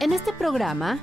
En este programa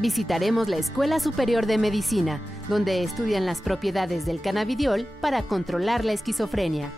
visitaremos la Escuela Superior de Medicina, donde estudian las propiedades del cannabidiol para controlar la esquizofrenia.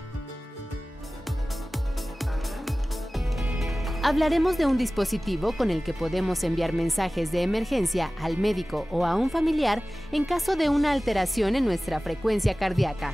Hablaremos de un dispositivo con el que podemos enviar mensajes de emergencia al médico o a un familiar en caso de una alteración en nuestra frecuencia cardíaca.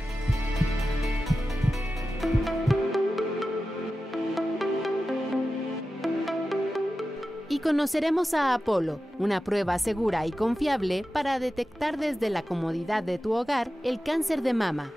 Conoceremos a Apolo, una prueba segura y confiable para detectar desde la comodidad de tu hogar el cáncer de mama.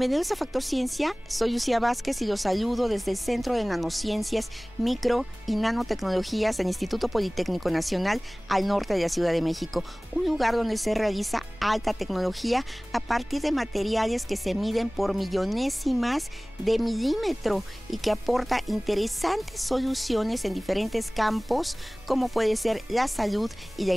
Bienvenidos a Factor Ciencia, soy Lucía Vázquez y los saludo desde el Centro de Nanociencias, Micro y Nanotecnologías del Instituto Politécnico Nacional al norte de la Ciudad de México, un lugar donde se realiza alta tecnología a partir de materiales que se miden por millonésimas de milímetro y que aporta interesantes soluciones en diferentes campos como puede ser la salud y la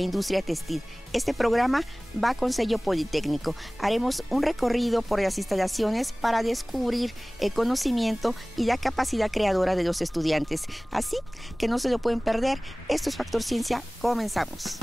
industria textil. Este programa va con sello Politécnico. Haremos un recorrido por las instalaciones para descubrir el conocimiento y la capacidad creadora de los estudiantes. Así que no se lo pueden perder. Esto es Factor Ciencia. Comenzamos.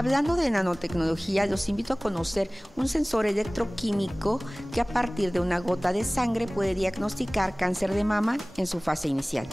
Hablando de nanotecnología, los invito a conocer un sensor electroquímico que a partir de una gota de sangre puede diagnosticar cáncer de mama en su fase inicial.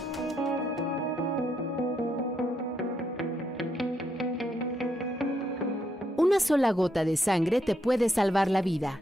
Una sola gota de sangre te puede salvar la vida.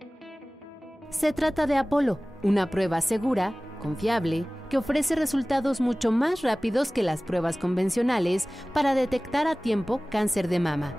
Se trata de Apolo, una prueba segura, confiable, que ofrece resultados mucho más rápidos que las pruebas convencionales para detectar a tiempo cáncer de mama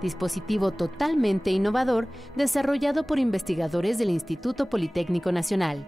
dispositivo totalmente innovador desarrollado por investigadores del Instituto Politécnico Nacional.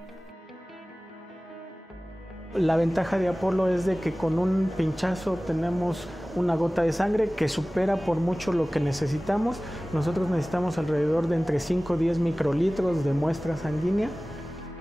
La ventaja de Apolo es de que con un pinchazo tenemos una gota de sangre que supera por mucho lo que necesitamos. Nosotros necesitamos alrededor de entre 5 y 10 microlitros de muestra sanguínea.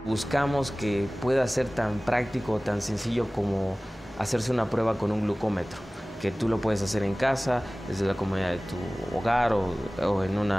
Buscamos que pueda ser tan práctico, o tan sencillo como hacerse una prueba con un glucómetro que tú lo puedes hacer en casa, desde la comodidad de tu hogar o, en un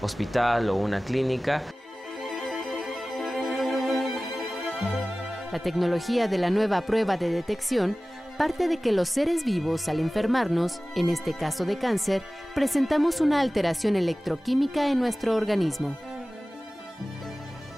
hospital o una clínica. La tecnología de la nueva prueba de detección parte de que los seres vivos al enfermarnos, en este caso de cáncer, presentamos una alteración electroquímica en nuestro organismo.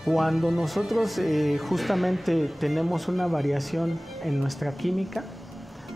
Cuando nosotros eh, justamente tenemos una variación en nuestra química,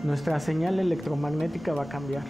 nuestra señal electromagnética va a cambiar.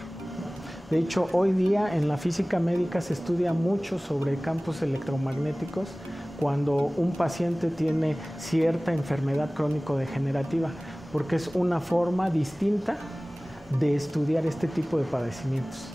De hecho, hoy día en la física médica se estudia mucho sobre campos electromagnéticos cuando un paciente tiene cierta enfermedad crónico-degenerativa, porque es una forma distinta de estudiar este tipo de padecimientos.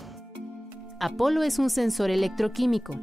Apolo es un sensor electroquímico.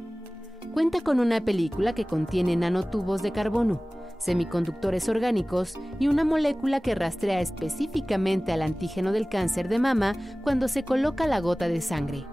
Cuenta con una película que contiene nanotubos de carbono semiconductores orgánicos y una molécula que rastrea específicamente al antígeno del cáncer de mama cuando se coloca la gota de sangre.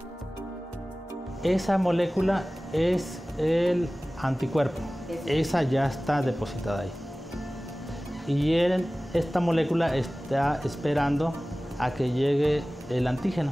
Esa molécula es el anticuerpo. Esa ya está depositada ahí. Y esta molécula está esperando a que llegue el antígeno.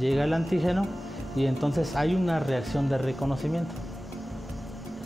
Llega el antígeno y entonces hay una reacción de reconocimiento.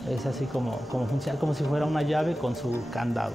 Es así como, como funciona, como si fuera una llave con su candado.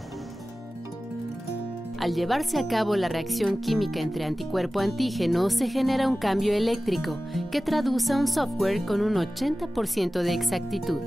Al llevarse a cabo la reacción química entre anticuerpo-antígeno, se genera un cambio eléctrico que traduce a un software con un 80% de exactitud.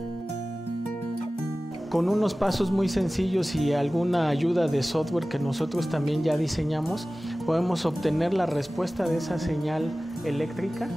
Con unos pasos muy sencillos y alguna ayuda de software que nosotros también ya diseñamos, podemos obtener la respuesta de esa señal eléctrica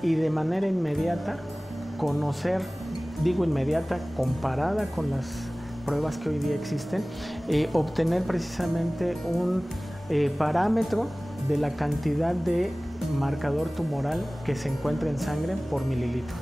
y de manera inmediata conocer digo inmediata, comparada con las pruebas que hoy día existen, eh, obtener precisamente un eh, parámetro de la cantidad de marcador tumoral que se encuentra en sangre por mililitro.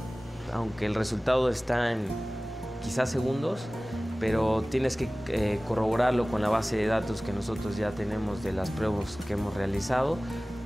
Aunque el resultado está en quizás segundos, pero tienes que eh, corroborarlo con la base de datos que nosotros ya tenemos de las pruebas que hemos realizado.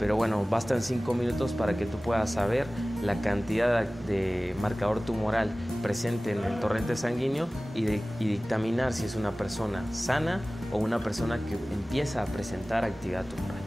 Pero bueno, bastan cinco minutos para que tú puedas saber la cantidad de marcador tumoral presente en el torrente sanguíneo y, y dictaminar si es una persona sana o una persona que empieza a presentar actividad tumoral.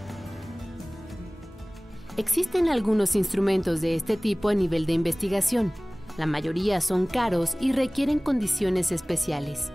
Existen algunos instrumentos de este tipo a nivel de investigación. La mayoría son caros y requieren condiciones especiales.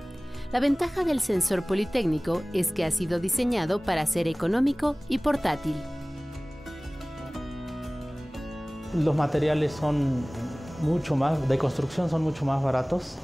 La ventaja del sensor politécnico es que ha sido diseñado para ser económico y portátil. Los materiales son mucho más, de construcción son mucho más baratos.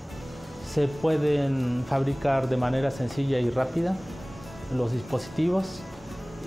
Se pueden fabricar de manera sencilla y rápida los dispositivos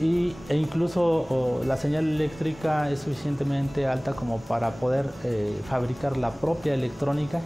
y, e incluso la señal eléctrica es suficientemente alta como para poder eh, fabricar la propia electrónica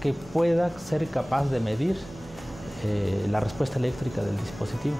que pueda ser capaz de medir eh, la respuesta eléctrica del dispositivo,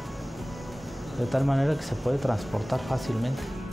de tal manera que se puede transportar fácilmente.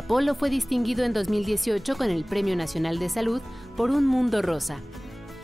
Apolo fue distinguido en 2018 con el Premio Nacional de Salud por Un Mundo Rosa,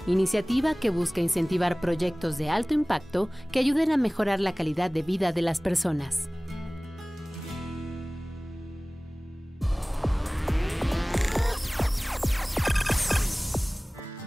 iniciativa que busca incentivar proyectos de alto impacto que ayuden a mejorar la calidad de vida de las personas.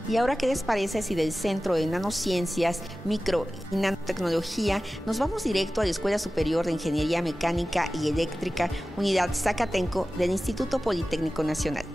Y ahora, ¿qué les parece si del Centro de Nanociencias, Micro y Nanotecnología nos vamos directo a la Escuela Superior de Ingeniería Mecánica y Eléctrica, Unidad Zacatenco del Instituto Politécnico Nacional?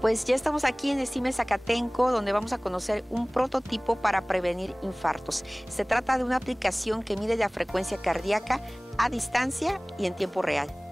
Pues ya estamos aquí en Estime Zacatenco, donde vamos a conocer un prototipo para prevenir infartos. Se trata de una aplicación que mide la frecuencia cardíaca a distancia y en tiempo real.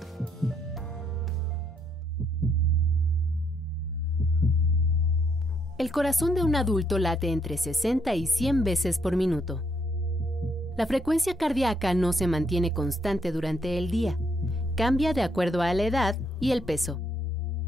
El corazón de un adulto late entre 60 y 100 veces por minuto. La frecuencia cardíaca no se mantiene constante durante el día. Cambia de acuerdo a la edad y el peso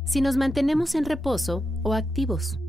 si nos mantenemos en reposo o activos.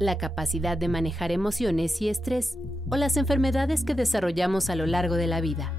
La capacidad de manejar emociones y estrés o las enfermedades que desarrollamos a lo largo de la vida.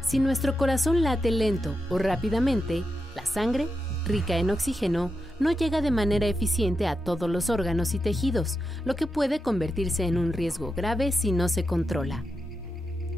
Si nuestro corazón late lento o rápidamente, la sangre, rica en oxígeno, no llega de manera eficiente a todos los órganos y tejidos, lo que puede convertirse en un riesgo grave si no se controla.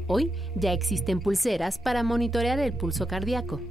Hoy ya existen pulseras para monitorear el pulso cardíaco.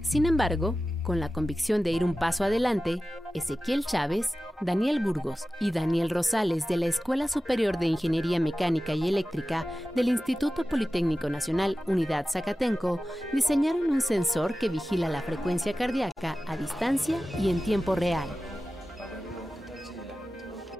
Sin embargo, con la convicción de ir un paso adelante, Ezequiel Chávez, Daniel Burgos y Daniel Rosales de la Escuela Superior de Ingeniería Mecánica y Eléctrica del Instituto Politécnico Nacional Unidad Zacatenco diseñaron un sensor que vigila la frecuencia cardíaca a distancia y en tiempo real.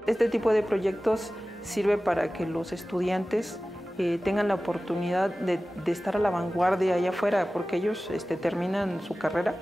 Este tipo de proyectos sirve para que los estudiantes eh, tengan la oportunidad de, estar a la vanguardia allá afuera, porque ellos este, terminan su carrera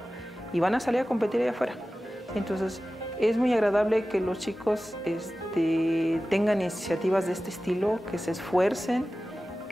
y van a salir a competir allá afuera. Entonces, es muy agradable que los chicos este, tengan iniciativas de este estilo, que se esfuercen,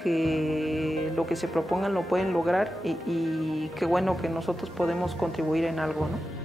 que lo que se propongan lo pueden lograr y, y qué bueno que nosotros podemos contribuir en algo, ¿no?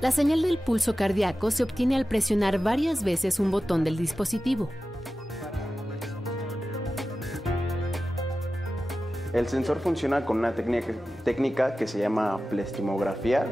La señal del pulso cardíaco se obtiene al presionar varias veces un botón del dispositivo. El sensor funciona con una técnica, que se llama plastimografía.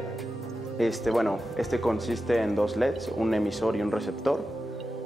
Este, bueno, este consiste en dos LEDs, un emisor y un receptor.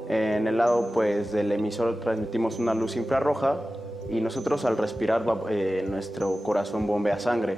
En el lado pues, del emisor transmitimos una luz infrarroja y nosotros al respirar eh, nuestro corazón bombea sangre.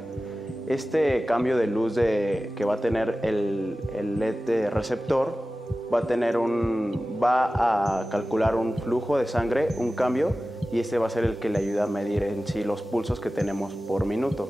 Este cambio de luz de, que va a tener el, LED receptor va a, tener un, va a calcular un flujo de sangre, un cambio y este va a ser el que le ayuda a medir en sí los pulsos que tenemos por minuto.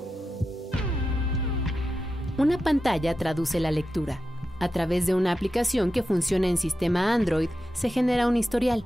Una pantalla traduce la lectura. A través de una aplicación que funciona en sistema Android, se genera un historial.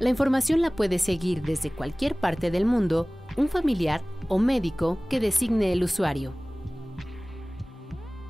La información la puede seguir desde cualquier parte del mundo un familiar o médico que designe el usuario.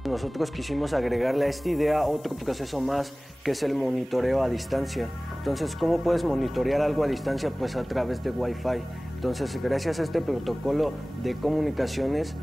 Nosotros quisimos agregarle a esta idea otro proceso más, que es el monitoreo a distancia. Entonces, ¿cómo puedes monitorear algo a distancia? Pues a través de Wi-Fi. Entonces, gracias a este protocolo de comunicaciones,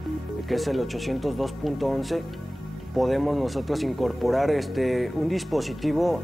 que es el 802.11, podemos nosotros incorporar este, un dispositivo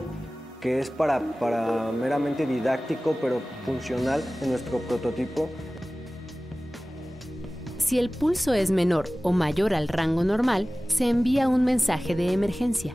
que es para, para meramente didáctico, pero funcional en nuestro prototipo Si el pulso es menor o mayor al rango normal, se envía un mensaje de emergencia.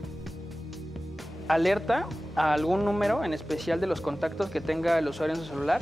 Alerta a algún número, en especial de los contactos que tenga el usuario en su celular.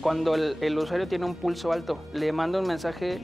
Cuando el, usuario tiene un pulso alto, le manda un mensaje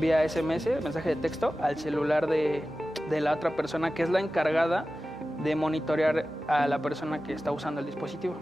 vía SMS, mensaje de texto, al celular de, de la otra persona que es la encargada de monitorear a la persona que está usando el dispositivo.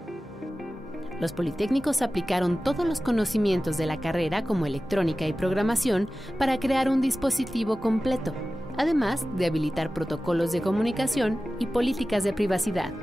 Los politécnicos aplicaron todos los conocimientos de la carrera como electrónica y programación para crear un dispositivo completo, además de habilitar protocolos de comunicación y políticas de privacidad.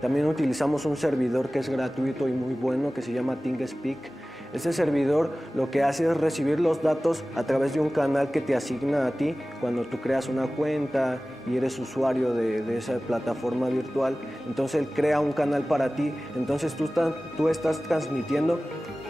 También utilizamos un servidor que es gratuito y muy bueno que se llama ThinkSpeak. Este servidor lo que hace es recibir los datos a través de un canal que te asigna a ti cuando tú creas una cuenta y eres usuario de, esa plataforma virtual. Entonces él crea un canal para ti. Entonces tú, tú estás transmitiendo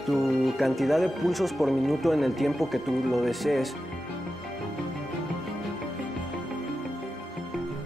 tu cantidad de pulsos por minuto en el tiempo que tú lo desees.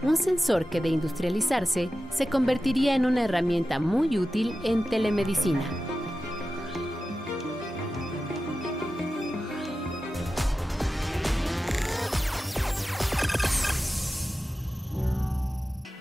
un sensor que de industrializarse se convertiría en una herramienta muy útil en telemedicina.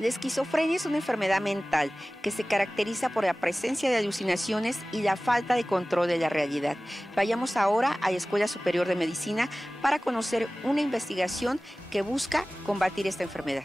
La esquizofrenia es una enfermedad mental que se caracteriza por la presencia de alucinaciones y la falta de control de la realidad. Vayamos ahora a la Escuela Superior de Medicina para conocer una investigación que busca combatir esta enfermedad.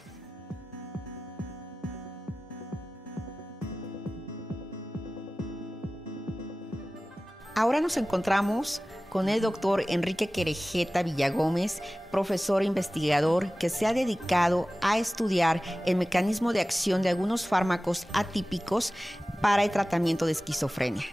Ahora nos encontramos con el doctor Enrique Querejeta Villagómez, profesor e investigador que se ha dedicado a estudiar el mecanismo de acción de algunos fármacos atípicos para el tratamiento de esquizofrenia.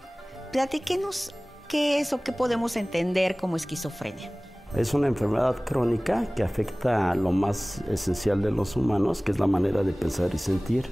Platíquenos qué es o qué podemos entender como esquizofrenia. Es una enfermedad crónica que afecta a lo más esencial de los humanos, que es la manera de pensar y sentir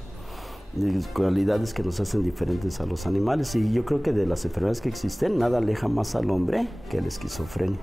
cualidades que nos hacen diferentes a los animales. Y yo creo que de las enfermedades que existen, nada aleja más al hombre que la esquizofrenia.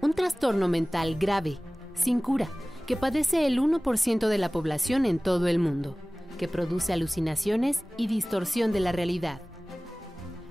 Un trastorno mental grave, sin cura, que padece el 1% de la población en todo el mundo, que produce alucinaciones y distorsión de la realidad.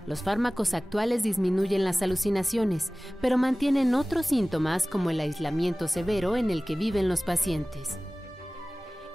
Los fármacos actuales disminuyen las alucinaciones, pero mantienen otros síntomas como el aislamiento severo en el que viven los pacientes.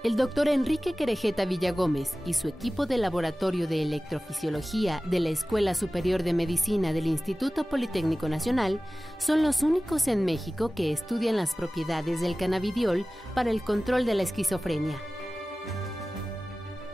El doctor Enrique Querejeta Villagómez y su equipo de laboratorio de electrofisiología de la Escuela Superior de Medicina del Instituto Politécnico Nacional son los únicos en México que estudian las propiedades del cannabidiol para el control de la esquizofrenia.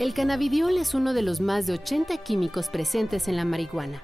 El cannabidiol es uno de los más de 80 químicos presentes en la marihuana.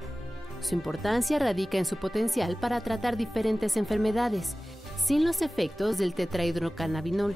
Su importancia radica en su potencial para tratar diferentes enfermedades, sin los efectos del tetrahidrocannabinol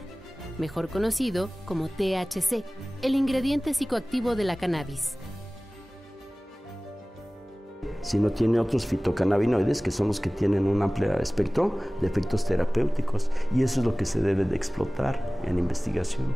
mejor conocido como THC, el ingrediente psicoactivo de la cannabis. Si no tiene otros fitocannabinoides, que son los que tienen un amplio espectro de efectos terapéuticos, y eso es lo que se debe de explotar en investigación.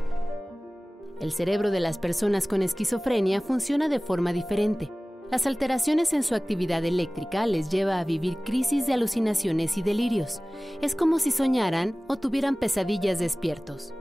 El cerebro de las personas con esquizofrenia funciona de forma diferente. Las alteraciones en su actividad eléctrica les lleva a vivir crisis de alucinaciones y delirios. Es como si soñaran o tuvieran pesadillas despiertos.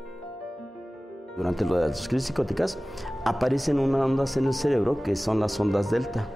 Durante las crisis psicóticas aparecen unas ondas en el cerebro que son las ondas delta.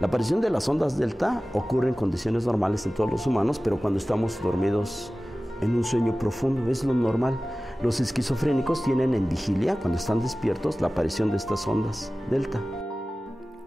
La aparición de las ondas delta ocurre en condiciones normales en todos los humanos, pero cuando estamos dormidos en un sueño profundo, es lo normal. Los esquizofrénicos tienen en vigilia, cuando están despiertos, la aparición de estas ondas delta.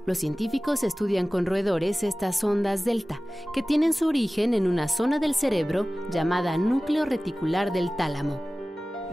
Los científicos estudian con roedores estas ondas delta, que tienen su origen en una zona del cerebro llamada núcleo reticular del tálamo.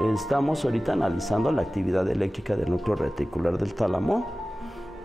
Estamos ahorita analizando la actividad eléctrica del núcleo reticular del tálamo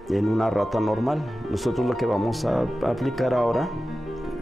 en una rata normal. Nosotros lo que vamos a aplicar ahora,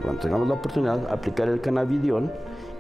cuando tengamos la oportunidad, aplicar el cannabidiol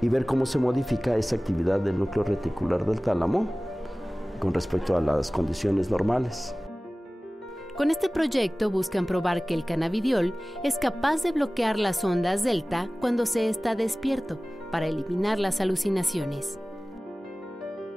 y ver cómo se modifica esa actividad del núcleo reticular del tálamo con respecto a las condiciones normales. Con este proyecto buscan probar que el cannabidiol es capaz de bloquear las ondas delta cuando se está despierto para eliminar las alucinaciones.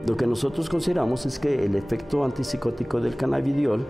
Lo que nosotros consideramos es que el efecto antipsicótico del cannabidiol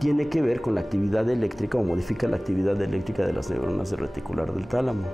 tiene que ver con la actividad eléctrica o modifica la actividad eléctrica de las neuronas reticular del tálamo.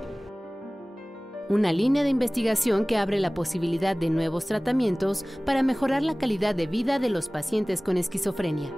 Una línea de investigación que abre la posibilidad de nuevos tratamientos para mejorar la calidad de vida de los pacientes con esquizofrenia.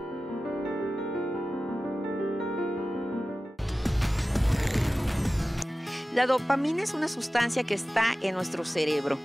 La dopamina es una sustancia que está en nuestro cerebro.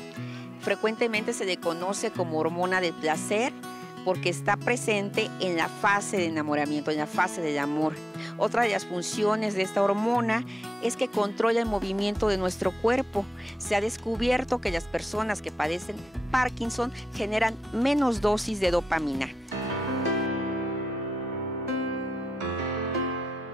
Frecuentemente se le conoce como hormona del placer porque está presente en la fase de enamoramiento, en la fase del amor. Otra de las funciones de esta hormona es que controla el movimiento de nuestro cuerpo. Se ha descubierto que las personas que padecen Parkinson generan menos dosis de dopamina.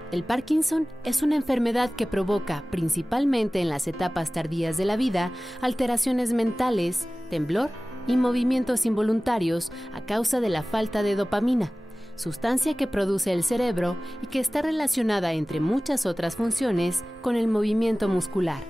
El Parkinson es una enfermedad que provoca, principalmente en las etapas tardías de la vida, alteraciones mentales, temblor y movimientos involuntarios a causa de la falta de dopamina, sustancia que produce el cerebro y que está relacionada, entre muchas otras funciones, con el movimiento muscular.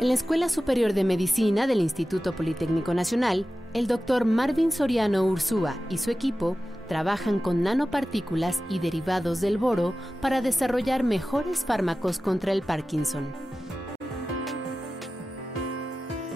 En la Escuela Superior de Medicina del Instituto Politécnico Nacional, el doctor Marvin Soriano Ursúa y su equipo trabajan con nanopartículas y derivados del boro para desarrollar mejores fármacos contra el Parkinson.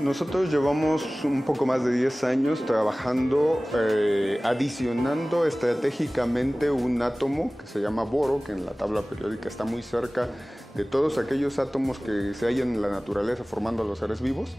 Nosotros llevamos un poco más de 10 años trabajando, eh, adicionando estratégicamente un átomo que se llama boro, que en la tabla periódica está muy cerca de todos aquellos átomos que se hallan en la naturaleza formando a los seres vivos.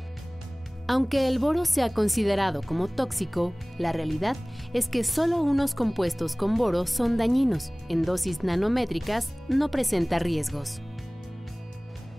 Aunque el boro sea considerado como tóxico, la realidad es que solo unos compuestos con boro son dañinos. En dosis nanométricas no presenta riesgos.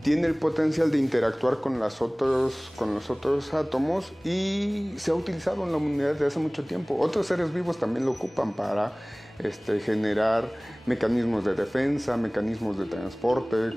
Tiene el potencial de interactuar con, otros, con los otros átomos y se ha utilizado en la humanidad desde hace mucho tiempo. Otros seres vivos también lo ocupan para este, generar mecanismos de defensa, mecanismos de transporte.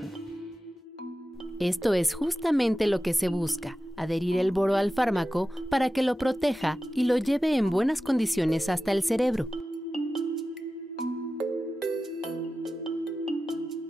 Esto es justamente lo que se busca adherir el boro al fármaco para que lo proteja y lo lleve en buenas condiciones hasta el cerebro.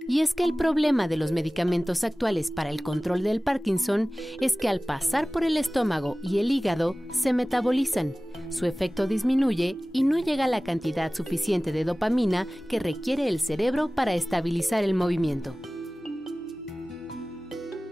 Y es que el problema de los medicamentos actuales para el control del Parkinson es que al pasar por el estómago y el hígado se metabolizan, su efecto disminuye y no llega la cantidad suficiente de dopamina que requiere el cerebro para estabilizar el movimiento.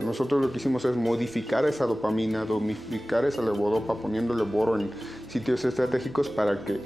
Nosotros lo que hicimos es modificar esa dopamina, modificar esa levodopa poniéndole boro en sitios estratégicos para que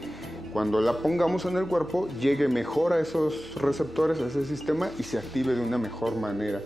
cuando la pongamos en el cuerpo llegue mejor a esos receptores, a ese sistema y se active de una mejor manera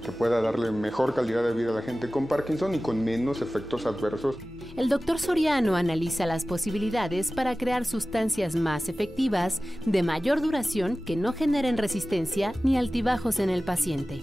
que pueda darle mejor calidad de vida a la gente con Parkinson y con menos efectos adversos. El doctor Soriano analiza las posibilidades para crear sustancias más efectivas, de mayor duración, que no generen resistencia ni altibajos en el paciente.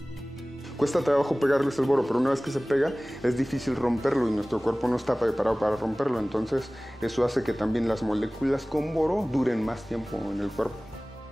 Cuesta trabajo pegarles el boro, pero una vez que se pega es difícil romperlo y nuestro cuerpo no está preparado para romperlo. Entonces eso hace que también las moléculas con boro duren más tiempo en el cuerpo.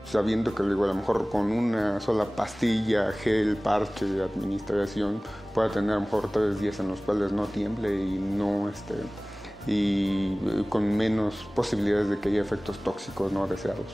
Sabiendo que luego a lo mejor con una sola pastilla, gel, parche, administración, pueda tener a lo mejor tres días en los cuales no tiemble y no este, y con menos posibilidades de que haya efectos tóxicos no deseados.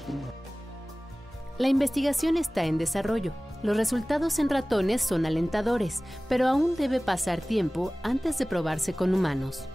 La investigación está en desarrollo. Los resultados en ratones son alentadores, pero aún debe pasar tiempo antes de probarse con humanos.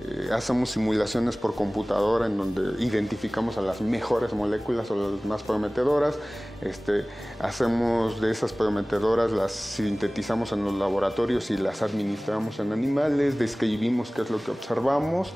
Eh, hacemos simulaciones por computadora en donde identificamos a las mejores moléculas o las más prometedoras. Este, hacemos de esas prometedoras, las sintetizamos en los laboratorios y las administramos en animales, describimos qué es lo que observamos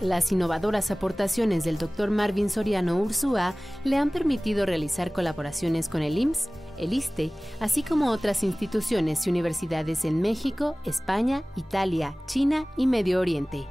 las innovadoras aportaciones del Dr. Marvin Soriano Ursúa le han permitido realizar colaboraciones con el IMSS, el ISTE, así como otras instituciones y universidades en México, España, Italia, China y Medio Oriente.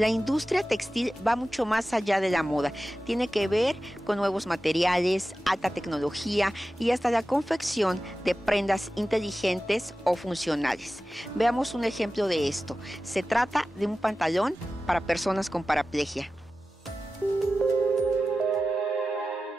La industria textil va mucho más allá de la moda. Tiene que ver con nuevos materiales, alta tecnología y hasta la confección de prendas inteligentes o funcionales. Veamos un ejemplo de esto. Se trata de un pantalón para personas con paraplegia.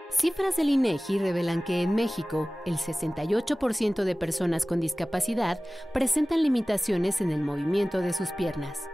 Cifras del INEGI revelan que en México el 68% de personas con discapacidad presentan limitaciones en el movimiento de sus piernas.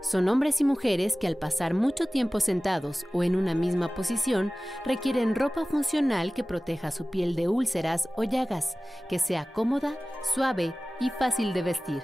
Son hombres y mujeres que al pasar mucho tiempo sentados o en una misma posición requieren ropa funcional que proteja su piel de úlceras o llagas, que sea cómoda, suave y fácil de vestir.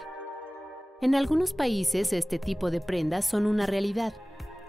En algunos países este tipo de prendas son una realidad.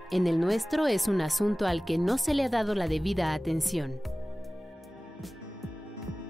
En el nuestro es un asunto al que no se le ha dado la debida atención.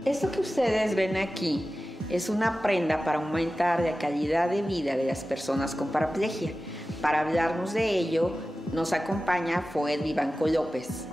Esto que ustedes ven aquí Es una prenda para aumentar la calidad de vida de las personas con paraplegia. Para hablarnos de ello, nos acompaña Foed Vivanco López.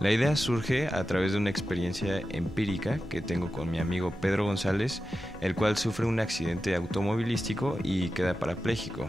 La idea surge a través de una experiencia empírica que tengo con mi amigo Pedro González, el cual sufre un accidente automovilístico y queda parapléjico.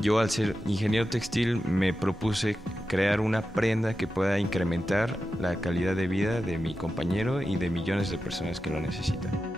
Yo al ser ingeniero textil me propuse crear una prenda que pueda incrementar la calidad de vida de mi compañero y de millones de personas que lo necesitan.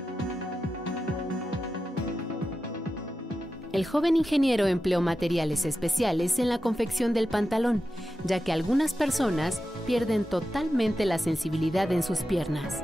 El joven ingeniero empleó materiales especiales en la confección del pantalón, ya que algunas personas pierden totalmente la sensibilidad en sus piernas.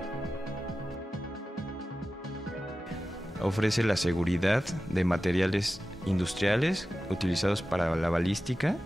Ofrece la seguridad de materiales industriales utilizados para la balística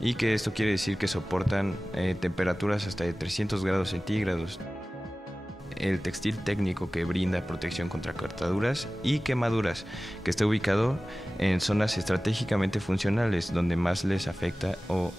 y que esto quiere decir que soportan eh, temperaturas hasta de 300 grados centígrados el textil técnico que brinda protección contra cortaduras y quemaduras, que está ubicado en zonas estratégicamente funcionales donde más les afecta o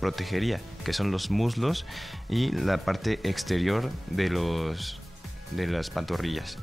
protegería, que son los muslos y la parte exterior de, los, de las pantorrillas.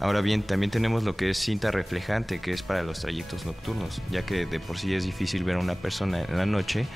Ahora bien, también tenemos lo que es cinta reflejante, que es para los trayectos nocturnos, ya que de por sí es difícil ver a una persona en la noche,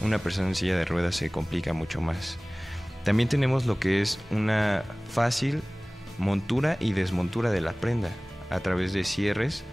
una persona en silla de ruedas se complica mucho más. También tenemos lo que es una fácil montura y desmontura de la prenda a través de cierres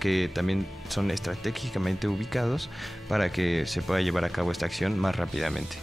que también son estratégicamente ubicados para que se pueda llevar a cabo esta acción más rápidamente.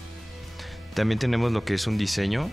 También tenemos lo que es un diseño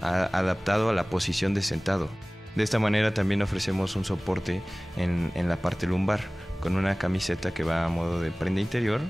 adaptado a la posición de sentado. De esta manera también ofrecemos un soporte en, en la parte lumbar con una camiseta que va a modo de prenda interior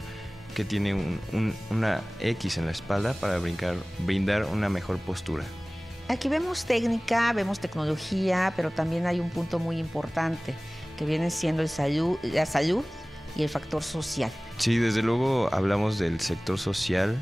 que tiene una X en la espalda para brincar, brindar una mejor postura. Aquí vemos técnica, vemos tecnología, pero también hay un punto muy importante que viene siendo el salud, la salud y el factor social. Sí, desde luego hablamos del sector social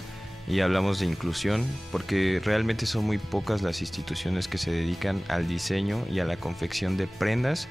y hablamos de inclusión porque realmente son muy pocas las instituciones que se dedican al diseño y a la confección de prendas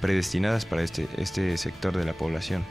predestinadas para este, este sector de la población.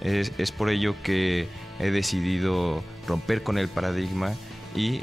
Es, por ello que he decidido romper con el paradigma y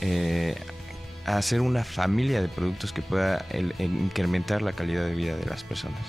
eh, hacer una familia de productos que pueda incrementar la calidad de vida de las personas.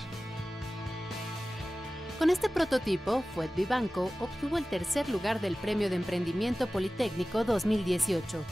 Con este prototipo, Fuet Vivanco obtuvo el tercer lugar del Premio de Emprendimiento Politécnico 2018.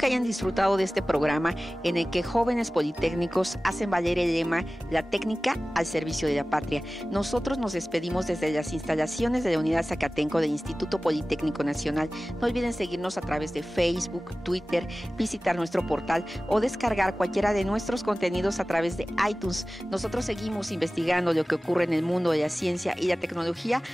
Que hayan disfrutado de este programa en el que jóvenes politécnicos hacen valer el lema La técnica al servicio de la patria. Nosotros nos despedimos desde las instalaciones de la Unidad Zacatenco del Instituto Politécnico Nacional. No olviden seguirnos a través de Facebook, Twitter, visitar nuestro portal o descargar cualquiera de nuestros contenidos a través de iTunes. Nosotros seguimos investigando lo que ocurre en el mundo de la ciencia y la tecnología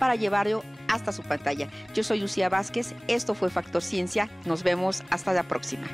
para llevarlo hasta su pantalla. Yo soy Lucía Vázquez, esto fue Factor Ciencia, nos vemos hasta la próxima.